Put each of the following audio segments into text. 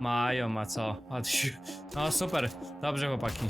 Mają, ma co? A. No super, dobrze chłopaki.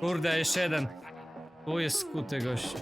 Kurde, jeszcze jeden. Tu jest skuty gość.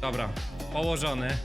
Dobra, położony.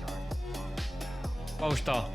Połóż to.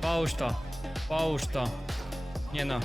Połóż to. Połóż to. Nie no.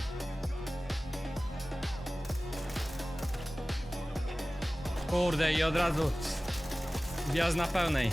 Kurde i od razu wjazd na pełnej.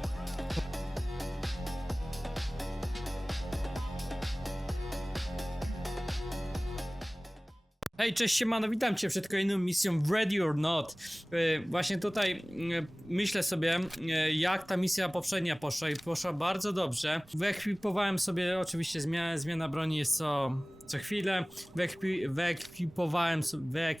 Hej, cześć siemano, witam cię przed kolejną misją Ready or Not. Yy, właśnie tutaj yy, myślę sobie, yy, jak ta misja poprzednia poszła i poszła bardzo dobrze. Wyekwipowałem sobie, oczywiście zmiana, zmiana broni jest co, co chwilę. Wyekwi, wyekwipowałem sobie, wyek...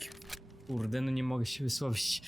Kurde, no nie mogę się wysłowić.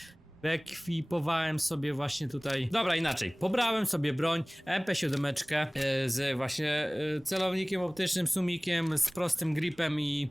Wyekwipowałem sobie właśnie tutaj. Dobra, inaczej. Pobrałem sobie broń MP7 yy, z właśnie yy, celownikiem optycznym, sumikiem, z prostym gripem i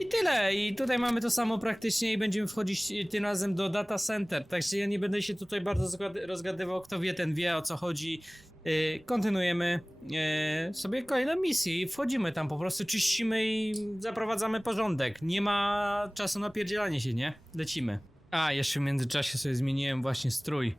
i tyle, i tutaj mamy to samo praktycznie i będziemy wchodzić y, tym razem do data center, także ja nie będę się tutaj bardzo zgad- rozgadywał, kto wie ten wie o co chodzi. Kontynuujemy sobie kolejną misję i wchodzimy tam, po prostu czyścimy i zaprowadzamy porządek. Nie ma czasu na pierdzielanie się, nie? Lecimy. A, jeszcze w międzyczasie sobie zmieniłem właśnie strój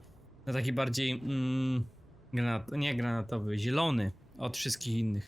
na taki bardziej, mm, granat, nie granatowy, zielony od wszystkich innych.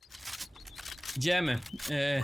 Idziemy. Yy,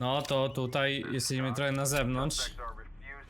no to tutaj jesteśmy trochę na zewnątrz.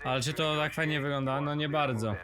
Ale czy to tak fajnie wygląda? No nie bardzo.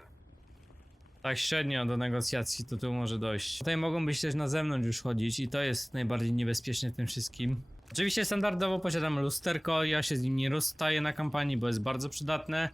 Tak średnio do negocjacji to tu może dojść. Tutaj mogą być też na zewnątrz już chodzić i to jest najbardziej niebezpieczne w tym wszystkim. Oczywiście standardowo posiadam lusterko, ja się z nim nie rozstaję na kampanii, bo jest bardzo przydatne.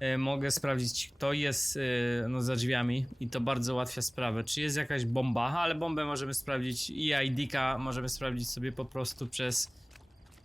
E, mogę sprawdzić kto jest e, no, za drzwiami i to bardzo ułatwia sprawę. Czy jest jakaś bomba, ale bombę możemy sprawdzić i ID-ka możemy sprawdzić sobie po prostu przez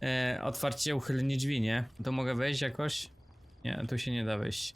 e, otwarcie, uchylenie drzwi, nie? To mogę wejść jakoś? Nie, tu się nie da wejść.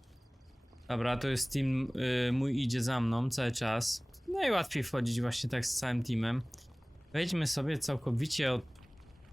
Dobra, to jest team, y, mój idzie za mną cały czas. Najłatwiej wchodzić właśnie tak z całym teamem. Wejdźmy sobie całkowicie od,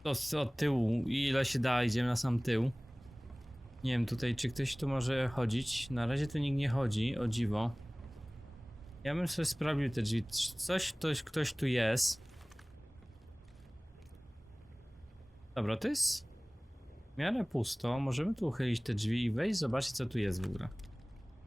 od, od tyłu, ile się da, idziemy na sam tył. Nie wiem tutaj, czy ktoś tu może chodzić. Na razie tu nikt nie chodzi, o dziwo. Ja bym sobie sprawdził te drzwi. Coś, ktoś, ktoś tu jest. Dobra, to jest w miarę pusto. Możemy tu uchylić te drzwi i wejść, zobaczyć co tu jest w ogóle.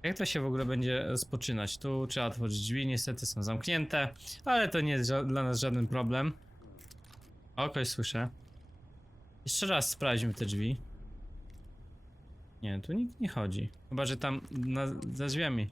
Jak to się w ogóle będzie rozpoczynać? Tu trzeba otworzyć drzwi, niestety są zamknięte, ale to nie jest dla nas żaden problem. O, słyszę. Jeszcze raz sprawdźmy te drzwi. Nie, tu nikt nie chodzi. Chyba, że tam na, za drzwiami.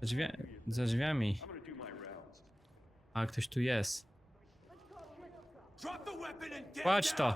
Za, drzwi za drzwiami. A, ktoś tu jest. Kładź to.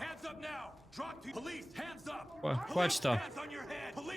Kła- kładź to.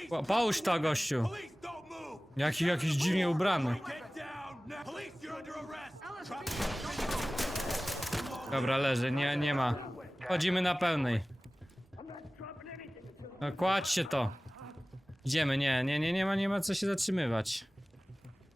Po- Połóż to, gościu. Jaki, jakiś dziwnie ubrany. Dobra, leży, nie, nie ma. Chodzimy na pełnej. No kładźcie to. Idziemy, nie, nie, nie, nie ma, nie ma co się zatrzymywać.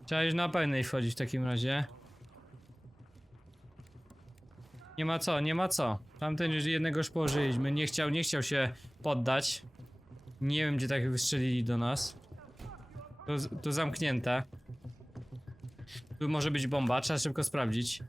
Trzeba już na pełnej wchodzić w takim razie. Nie ma co, nie ma co. Tamten już jednego już położyliśmy, nie chciał, nie chciał się poddać. Nie wiem gdzie tak wystrzelili do nas. Tu, tu zamknięte. Tu może być bomba, trzeba szybko sprawdzić.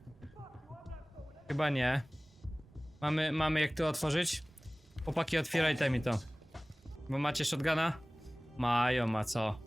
Chyba nie. Mamy, mamy jak to otworzyć? Chłopaki, otwierajcie mi to. Bo macie shotguna? Mają, ma co?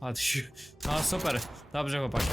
No super, dobrze chłopaki.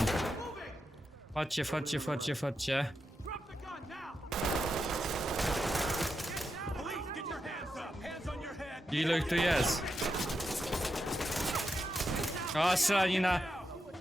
Chodźcie, wchodźcie, wchodźcie, wchodźcie. Ilu ich tu jest? O, strzelanina.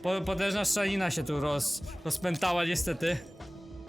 Po, potężna strzelanina się tu roz, rozpętała niestety.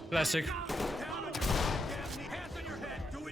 Fleszyk.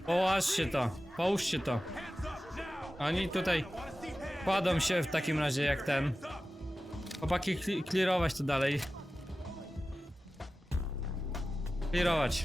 Połóżcie to, połóżcie to. Oni tutaj kładą się w takim razie jak ten. Chłopaki, clearować to dalej. Clearować.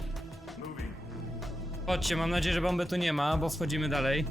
Chodźcie, mam nadzieję, że bomby tu nie ma, bo wchodzimy dalej.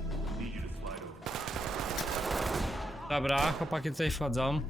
Dobra, chłopaki tutaj wchodzą.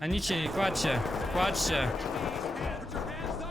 A nic się nie, kładźcie, kładźcie.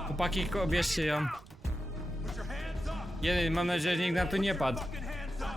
Chłopaki, bierzcie ją. Jeden, mam nadzieję, że nikt na tu nie padł.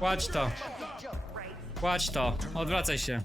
Kładź to. Kładź to. Odwracaj się.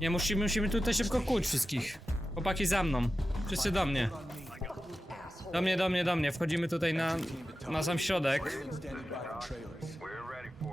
Nie, musimy, musimy tutaj szybko kłuć wszystkich. Chłopaki za mną. Wszyscy do mnie. Do mnie, do mnie, do mnie. Wchodzimy tutaj na, na sam środek.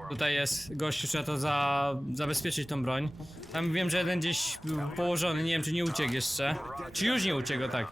Tutaj jest gościu, trzeba to za, zabezpieczyć tą broń. Tam wiem, że jeden gdzieś był położony, nie wiem czy nie uciekł jeszcze. Czy już nie uciekł, tak.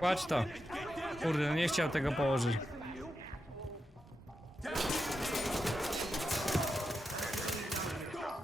Kładź to. Kurde, nie chciał tego położyć.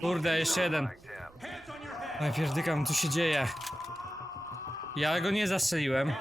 Kurde, jeszcze jeden. Oj, pierdykam, co się dzieje? Ja go nie zastrzeliłem.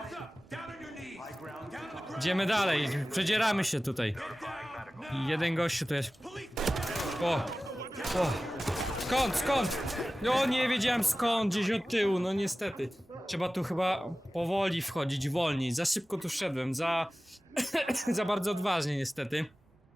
Idziemy dalej, przedzieramy się tutaj. Jeden gościu tu jest. O! O! Skąd, skąd? No nie wiedziałem skąd, gdzieś od tyłu, no niestety. Trzeba tu chyba powoli wchodzić, wolniej. Za szybko tu szedłem, za... za bardzo odważnie niestety.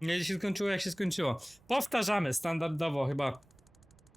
Nie się skończyło jak się skończyło. Powtarzamy standardowo chyba.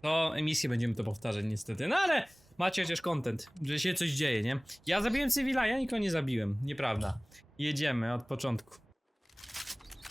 To emisję będziemy to powtarzać niestety. No ale macie chociaż content, że się coś dzieje, nie? Ja zabiłem cywila, ja nikogo nie zabiłem. Nieprawda. Jedziemy od początku.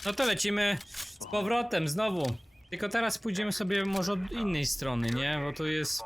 No to lecimy z powrotem znowu. Tylko teraz pójdziemy sobie może od innej strony, nie? Bo tu jest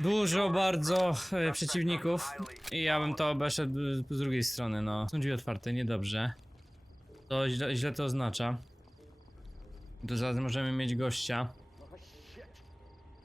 dużo bardzo e, przeciwników i ja bym to obeszedł z z drugiej strony, no. Są drzwi otwarte, niedobrze. To źle, źle to oznacza. To zaraz możemy mieć gościa.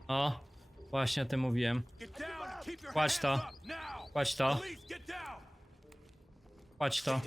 O, właśnie o tym mówiłem. Hands to. Kładź to, kładź to.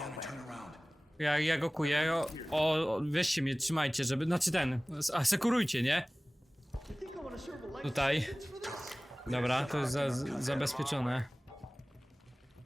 Ja, ja go kuję, o, o, weźcie mnie, trzymajcie, żeby, znaczy ten, a sekurujcie, nie? Tutaj. Dobra, to jest za, zabezpieczone.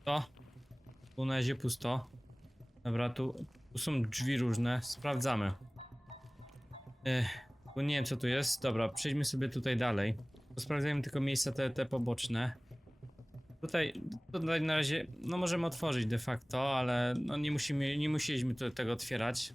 To. Tu na razie pusto. Dobra, tu, tu są drzwi różne, sprawdzamy. Ech, nie wiem co tu jest, dobra, przejdźmy sobie tutaj dalej. Sprawdzajmy tylko miejsca te, te poboczne. Tutaj, tutaj na razie, no możemy otworzyć de facto, ale no nie musimy, nie musieliśmy tu, tego otwierać.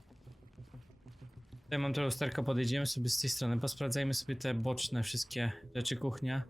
Tutaj mam to lusterko, podejdziemy sobie z tej strony, posprawdzajmy sobie te boczne wszystkie rzeczy, kuchnia.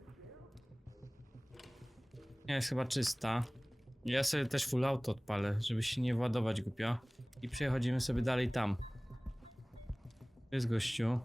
Nie, jest chyba czysta. Ja sobie też full auto odpalę, żeby się nie władować głupio. I przechodzimy sobie dalej tam. Tu jest gościu.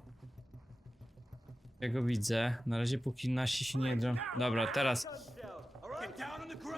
Ja go widzę. Na razie póki nasi się nie drą. Dobra, teraz.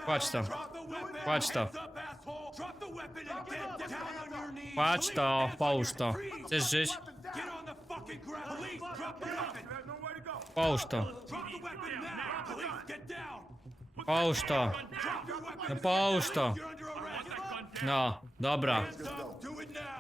Kładź to. Kładź to. Police, to, połóż to. Chcesz żyć? Połóż to. Połóż to. No połóż to. No, dobra.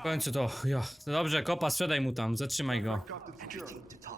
W końcu to. Ja. No dobrze, kopa, sprzedaj mu tam, zatrzymaj go.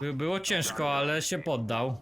By, było ciężko, ale się poddał.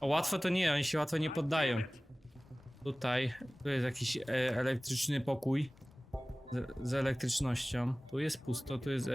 O, łatwo to nie, oni się łatwo nie poddają. Tutaj, tu jest jakiś e, elektryczny pokój. Z, z elektrycznością. Tu jest pusto, tu jest.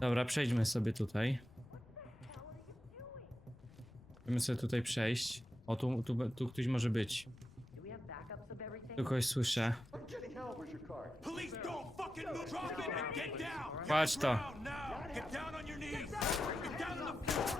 Dobra, przejdźmy sobie tutaj. Możemy sobie tutaj przejść. O, tu, tu, tu ktoś może być. Tu kogoś słyszę. Kładź to,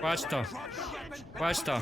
kładź to, kładź to.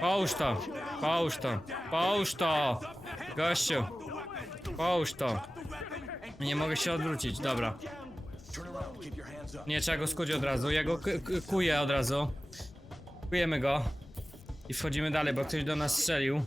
Połóż to, połóż to, połóż to, gościu, połóż to. Nie mogę się odwrócić, dobra. Nie, trzeba go skuć od razu, ja go kuję od razu. Kujemy go. I wchodzimy dalej, bo ktoś do nas strzelił.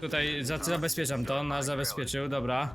Tutaj za- zabezpieczam to, nas zabezpieczył, dobra.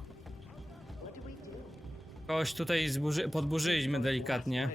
Kogoś tutaj zburzy- podburzyliśmy delikatnie.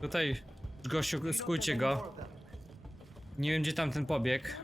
Tutaj, gościu, skujcie go. Nie wiem gdzie tam ten pobieg.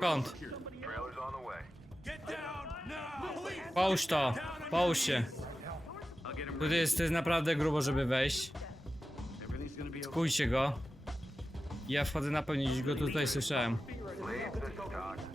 Police. Połóż to! Połóż się! Tutaj jest, to jest naprawdę grubo, żeby wejść. Skujcie go. Ja wchodzę napełnić go tutaj słyszałem.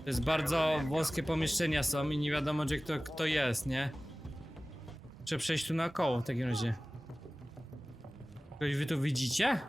To jest bardzo wąskie pomieszczenia są i nie wiadomo gdzie kto, kto jest, nie? Trzeba przejść tu naokoło w takim razie. Ktoś wy tu widzicie?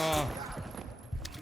O!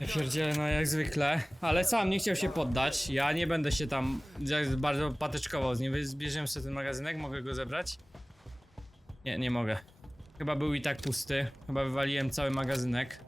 Ja pierdzielę, no jak zwykle. Ale sam nie chciał się poddać. Ja nie będę się tam bardzo patyczkował z nim. Zbierzemy sobie ten magazynek, mogę go zebrać? Nie, nie mogę. Chyba był i tak pusty. Chyba wywaliłem cały magazynek.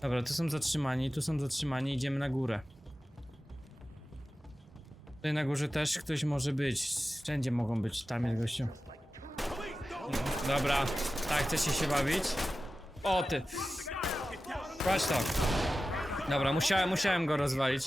Dobra, tu są zatrzymani, tu są zatrzymani, idziemy na górę. Tutaj na górze też ktoś może być. Wszędzie mogą być, tam jest gościu. Dobra, tak, chcecie się bawić? O ty! Patrz to! Dobra, musiałem, musiałem go rozwalić.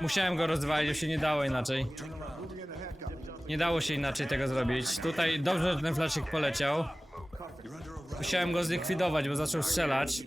Musiałem go rozwalić, bo się nie dało inaczej. Nie dało się inaczej tego zrobić. Tutaj dobrze, że ten flaszyk poleciał. Musiałem go zlikwidować, bo zaczął strzelać.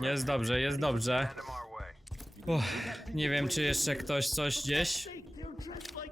Jest dobrze, jest dobrze. Uff, nie wiem, czy jeszcze ktoś coś gdzieś.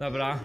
Dobra.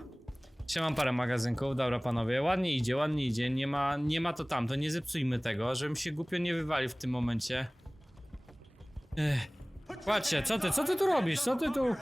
Jeszcze mam parę magazynków, dobra panowie, ładnie idzie, ładnie idzie, nie ma, nie ma to tam, to nie zepsujmy tego, żebym się głupio nie wywalił w tym momencie. Ech. Patrzcie, co ty, co ty tu robisz, co ty tu?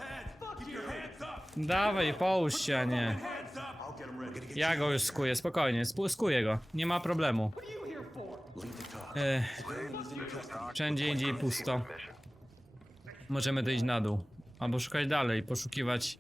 Dawaj, połóż się, a nie. Ja go już skuję, spokojnie, spu- skuję go, nie ma problemu. Ech. Wszędzie indziej pusto. Możemy to iść na dół. Albo szukać dalej, poszukiwać.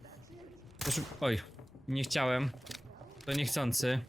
Poszuk Oj, nie chciałem. To niechcący.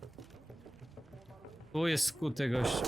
Tu jest skuty gość.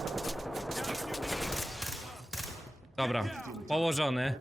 Dobra, położony.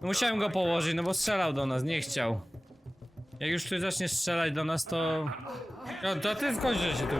No musiałem go położyć, no bo strzelał do nas, nie chciał. Jak już tu zacznie strzelać do nas, to... No, to ty że się tu...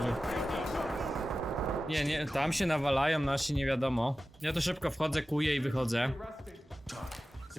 Nie, nie, tam się nawalają, nasi nie wiadomo. Ja to szybko wchodzę, kuję i wychodzę.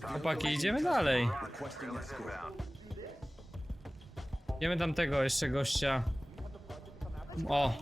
Chłopaki, idziemy dalej. Idziemy tamtego jeszcze gościa. O!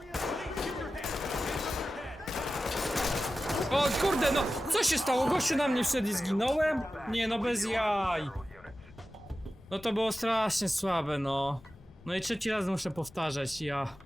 O kurde, no co się stało? Gościu na mnie wszedł i zginąłem? Nie no, bez jaj. No to było strasznie słabe, no. No i trzeci raz muszę powtarzać, ja.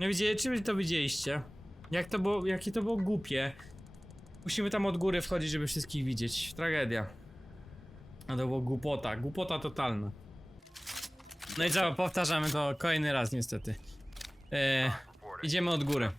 Nie widzieli, czy to widzieliście? Jak to było, jakie to było głupie. Musimy tam od góry wchodzić, żeby wszystkich widzieć. Tragedia. A to było głupota, głupota totalna. No i co, powtarzamy to kolejny raz niestety. E, idziemy od góry.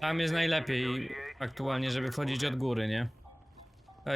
Tam jest najlepiej aktualnie, żeby wchodzić od góry, nie?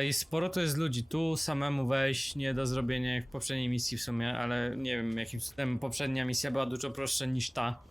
I sporo to jest ludzi. Tu samemu wejść nie do zrobienia jak w poprzedniej misji w sumie, ale nie wiem jakim cudem poprzednia misja była dużo prostsza niż ta.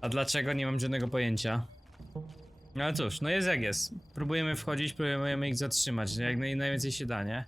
A dlaczego nie mam żadnego pojęcia. No ale cóż, no jest jak jest. Próbujemy wchodzić, próbujemy ich zatrzymać, jak naj, najwięcej się da, nie?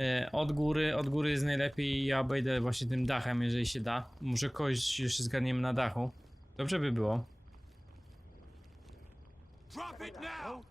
E, od góry, od góry jest najlepiej, ja obejdę właśnie tym dachem, jeżeli się da. Może kogoś jeszcze zgarniemy na dachu. Dobrze by było.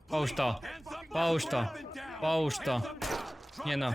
Połóż to, połóż to, połóż to. Nie no.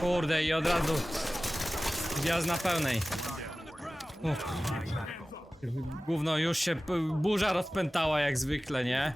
Kurde i od razu wjazd na pełnej. Uff. Gówno już się burza rozpętała jak zwykle, nie?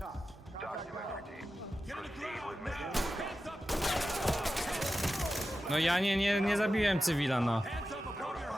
No ja nie, nie, nie zabiłem cywila, no.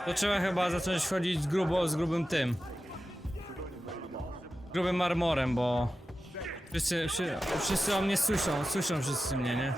To trzeba chyba zacząć wchodzić z grubo, z grubym tym. Grubym armorem, bo... Wszyscy, wszyscy, wszyscy o mnie słyszą, słyszą wszyscy mnie, nie?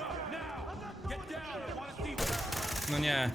No nie.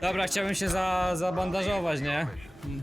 Dobra, chciałbym się za, zabandażować, nie? Mm.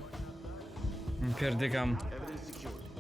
Mm, Pierdykam.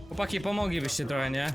Chłopaki, pomoglibyście trochę, nie?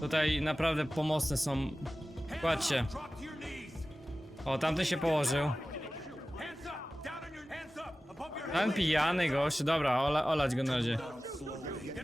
Tutaj naprawdę pomocne są. Your knees. O, tamten się położył. Ten pijany gość. Dobra, ola, olać go na razie.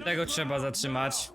Tego trzeba zatrzymać.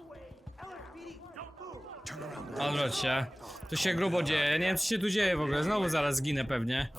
Odwróć się. Tu się grubo dzieje. Nie wiem co się tu dzieje w ogóle. Znowu zaraz zginę pewnie.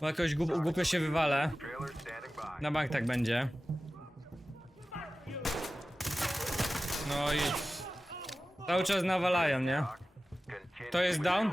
Bo jakoś głup, głupio się wywalę. Na bank tak będzie. No i... Cały czas nawalają, nie? To jest down?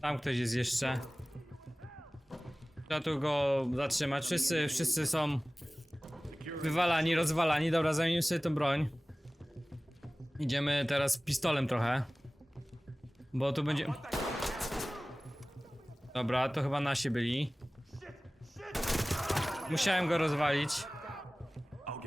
Tam ktoś jest jeszcze. Trzeba tu go zatrzymać. Wszyscy, wszyscy są wywalani, rozwalani. Dobra, zajmijmy sobie tą broń. Idziemy teraz pistolem trochę. Bo tu będzie... Dobra, to chyba nasi byli. Musiałem go rozwalić.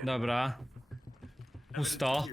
Dobra. Pusto.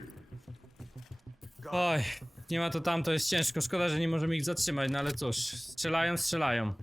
Oj, nie ma to tam, to jest ciężko. Szkoda, że nie możemy ich zatrzymać, no ale cóż. Strzelają, strzelają.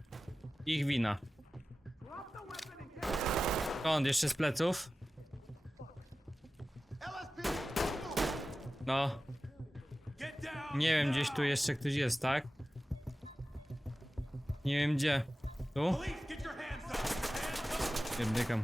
Ich wina. Skąd? Jeszcze z pleców? No, nie wiem, gdzieś tu jeszcze ktoś jest, tak? Nie wiem gdzie. Tu? Pierdykam.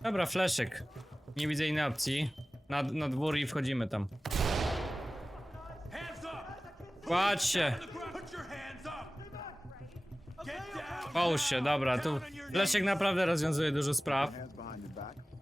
Dobra, fleszek. Nie widzę innej opcji. Na, na dwór i wchodzimy tam. Kładź się. Połóż się, dobra, tu Leszek naprawdę rozwiązuje dużo spraw.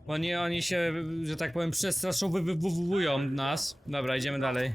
Oni, oni się, że tak powiem, przestraszowywują nas. Dobra, idziemy dalej.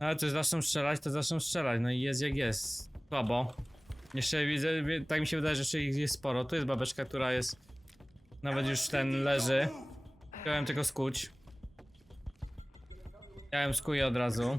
Ale to zaczną strzelać, to zaczną strzelać. No i jest jak jest. Słabo. Jeszcze widzę, tak mi się wydaje, że jeszcze ich jest sporo. Tu jest babeczka, która jest... Nawet już ten leży. Chciałem tylko skuć. Ją skuję od razu.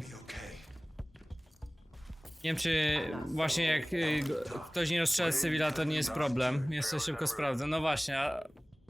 Nie wiem czy właśnie jak y, ktoś nie rozstrzela z cywila to nie jest problem. Jest to szybko sprawdzę. No właśnie, a,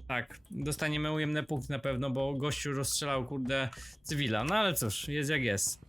tak. Dostaniemy ujemny punkt na pewno, bo gościu rozstrzelał kurde cywila. No ale cóż, jest jak jest.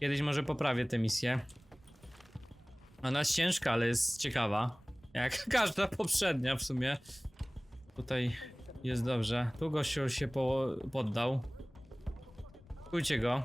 Kiedyś może poprawię tę misję. Ona jest ciężka, ale jest ciekawa. Jak każda poprzednia w sumie. Tutaj jest dobrze. Tu gościu się po, poddał. Kujcie go.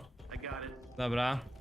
Dobra.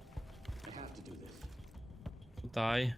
Tutaj.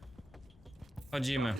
Chodzimy.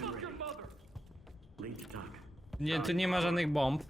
Nie, tu nie ma żadnych bomb.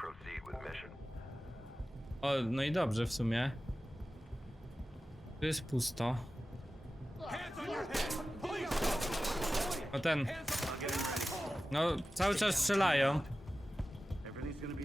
O, no i dobrze w sumie. Tu jest pusto. No ten. No, cały czas strzelają.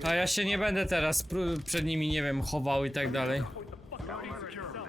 A ja się nie będę teraz przed nimi, nie wiem, chował i tak dalej.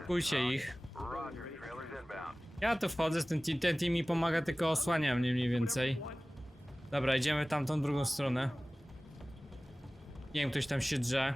Kujcie ich. Ja tu wchodzę, ten, te- ten team mi pomaga, tylko osłania mnie mniej więcej. Dobra, idziemy tamtą drugą stronę. Nie wiem, ktoś tam się drze.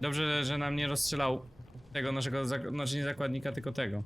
Dobrze, że nam nie rozstrzelał tego naszego, znaczy nie zakładnika, tylko tego.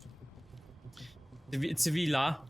Cywi- cywila.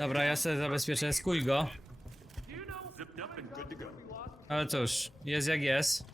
Dobra, ja sobie zabezpieczę, skuj go. Ale cóż, jest jak jest.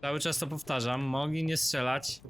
Cały czas to powtarzam, mogli nie strzelać.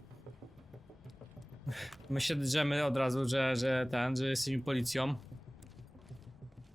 My się drzemy od razu, że, że ten, że jesteśmy policją.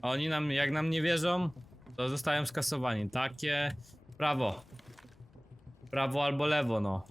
A oni nam, jak nam nie wierzą, to zostają skasowani. Takie prawo. Prawo albo lewo, no.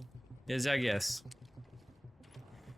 Jest jak jest.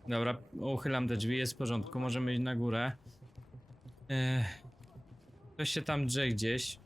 Dobra, uchylam te drzwi, jest w porządku, możemy iść na górę. Ech. Ktoś się tam drze gdzieś.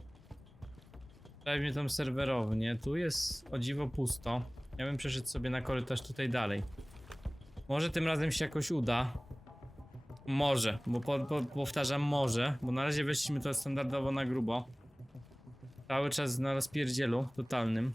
Sprawdźmy tą serwerownię. Tu jest o dziwo pusto. Ja bym przeszedł sobie na korytarz tutaj dalej. Może tym razem się jakoś uda. Może, bo po, po, powtarzam może, bo na razie weszliśmy to standardowo na grubo. Cały czas na rozpierdzielu totalnym.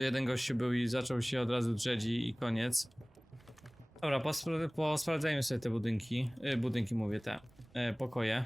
Jeden gościu był i zaczął się od razu drzeć i, i koniec. Dobra, pospra posprawdzajmy sobie te budynki. Y, budynki mówię, te y, pokoje.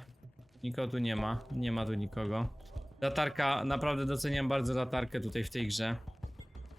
Nikogo tu nie ma, nie ma tu nikogo. Latarka, naprawdę doceniam bardzo latarkę tutaj w tej grze.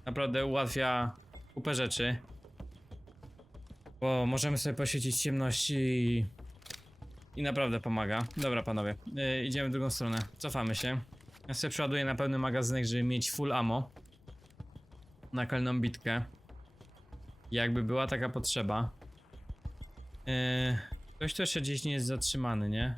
Naprawdę ułatwia kupę rzeczy. Bo możemy sobie poświecić ciemności i... I naprawdę pomaga. Dobra panowie, yy, idziemy w drugą stronę. Cofamy się. Ja sobie przeładuję na pełny magazynek, żeby mieć full ammo. Na kalną bitkę. Jakby była taka potrzeba. Yy, ktoś tu jeszcze gdzieś nie jest zatrzymany, nie?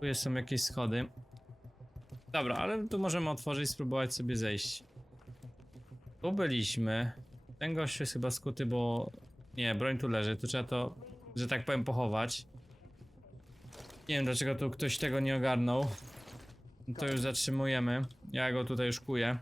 Tu są jakieś schody. Dobra, ale tu możemy otworzyć spróbować sobie zejść. Tu byliśmy. Ten gość jest chyba skuty, bo... Nie, broń tu leży, tu trzeba to, że tak powiem, pochować. Nie wiem dlaczego tu ktoś tego nie ogarnął. To już zatrzymujemy. Ja go tutaj już kuję.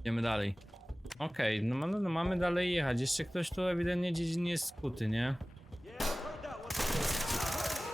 Idziemy dalej. Okej, no, mamy- no mamy dalej jechać. Jeszcze ktoś tu ewidentnie gdzieś nie jest skuty, nie?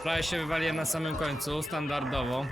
Prawie się wywaliłem na samym końcu, standardowo.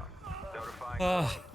Och.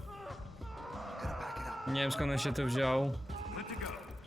Nie wiem skąd on się tu wziął.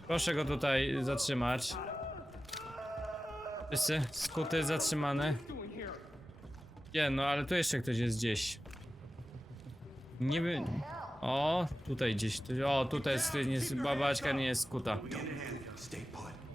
Proszę go tutaj zatrzymać. Wszyscy skuty zatrzymany. Nie, no ale tu jeszcze ktoś jest gdzieś. Nie wiem. O, tutaj gdzieś. O, tutaj jest, jest babaczka nie jest skuta.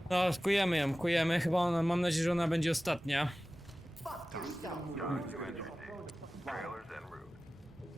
No, kujemy ją, kujemy. Chyba ona, mam nadzieję, że ona będzie ostatnia.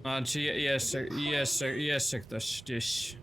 A, czy je, jeszcze, jeszcze, jeszcze ktoś gdzieś.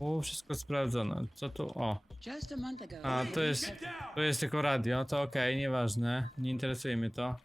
O, wszystko sprawdzone. Co tu? O. Just a month ago, A, to jest, to jest tylko radio, to okej, nieważne. Nie interesuje mnie to.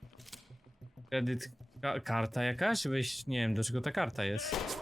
Kredyt, ka karta jakaś? Weź, nie wiem do czego ta karta jest.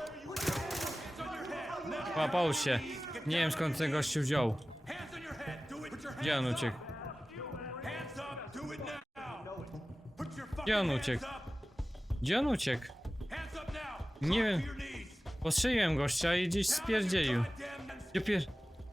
Łapał się. Nie wiem skąd ten gościu wziął. Hands on your head. Do it. Put your Gdzie on uciekł? Hands up. Do it now. Put your fucking Gdzie on hands uciekł? up. Gdzie on uciekł? Hands up now. Nie Drop wiem. to your knees. Postrzeliłem gościa i gdzieś spierdzielił. Gdzie pier...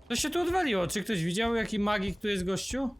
To się tu odwaliło. Czy ktoś widział jaki magik tu jest gościu?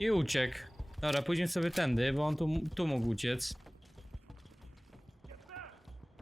I uciekł. Dobra, pójdziemy sobie tędy, bo on tu, tu mógł uciec.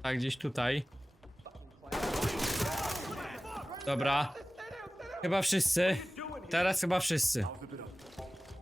Tak, gdzieś tutaj. Dobra. Chyba wszyscy. Teraz chyba wszyscy.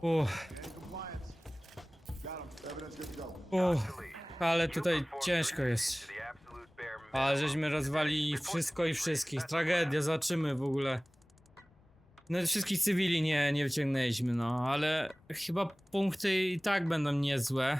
Uff. Uff. Ale tutaj ciężko jest. Ale żeśmy rozwali wszystko i wszystkich. Tragedia, zobaczymy w ogóle. No wszystkich cywili nie, nie wyciągnęliśmy, no, ale chyba punkty i tak będą niezłe.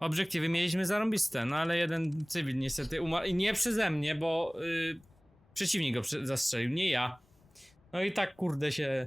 Obiektywy mieliśmy zarąbiste, no ale jeden cywil niestety umarł i nie przeze mnie, bo y, przeciwnik go zastrzelił, nie ja. No i tak kurde się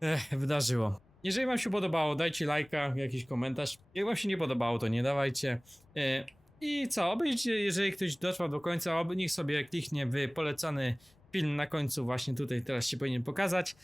ech, wydarzyło. Jeżeli wam się podobało, dajcie lajka, jakiś komentarz. Jak wam się nie podobało, to nie dawajcie. Y, I co, obejrzyjcie, jeżeli ktoś dotrwał do końca, niech sobie kliknie w polecany film na końcu, właśnie tutaj teraz się powinien pokazać.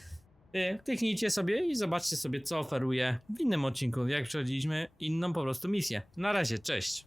Y, Kliknijcie sobie i zobaczcie sobie, co oferuje w innym odcinku, jak przechodziliśmy inną po prostu misję. Na razie, cześć!